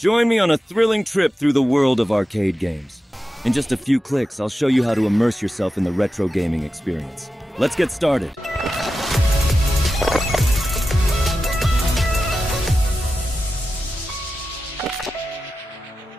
Join me on a thrilling trip through the world of arcade games. In just a few clicks, I'll show you how to immerse yourself in the retro gaming experience. Let's get started.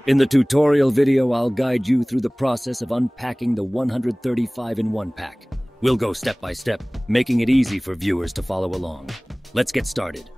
In the tutorial video, I'll guide you through the process of unpacking the 135 in 1 pack. We'll go step by step, making it easy for viewers to follow along. Let's get started.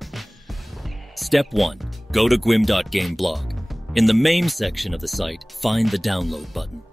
Step 1. Go to gwim.gameblog. In the main section of the site, find the download button.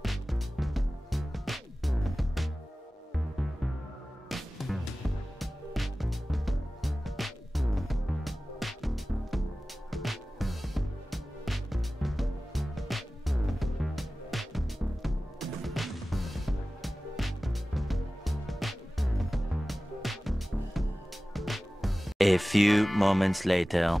A few moments later.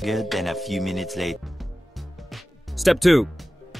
Good, then a few minutes later. Step 2.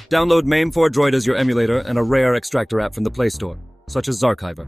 Download MAME 4 Droid as your emulator and a RAR extractor app from the Play Store, such as Zarchiver.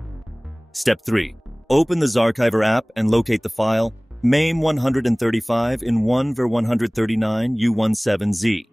Step 3. Open the Zarchiver app and locate the file MAME 135 in 1 ver 139 U17Z.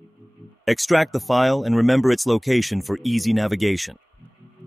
Extract the file and remember its location for easy navigation.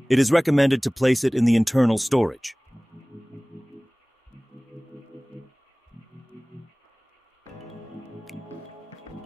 It is recommended to place it in the internal storage.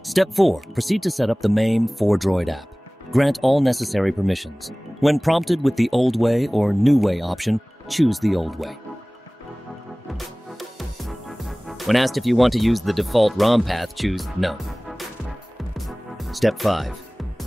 Step 4. Proceed to set up the MAME 4Droid app. Grant all necessary permissions. When prompted with the Old Way or New Way option, choose the Old Way. When asked if you want to use the default ROM path, choose No. Step 5.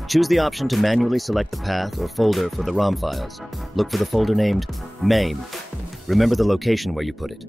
Choose the option to manually select the path or folder for the ROM files. Look for the folder named MAME. Remember the location where you put it.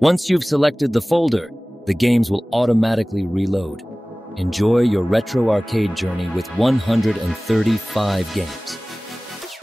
Once you've selected the folder, the games will automatically reload. Enjoy your retro arcade journey with 135 games.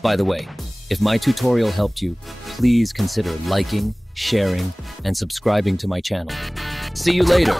By the way, if my tutorial helped you, please consider liking, sharing, and subscribing to my channel. See you later!